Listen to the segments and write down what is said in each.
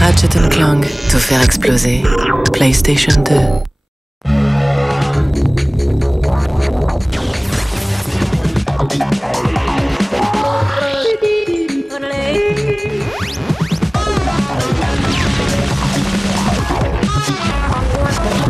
Ratchet Clank, tout faire exploser. PlayStation 2.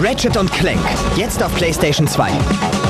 Ratchet Clank, jetzt auf PlayStation 2.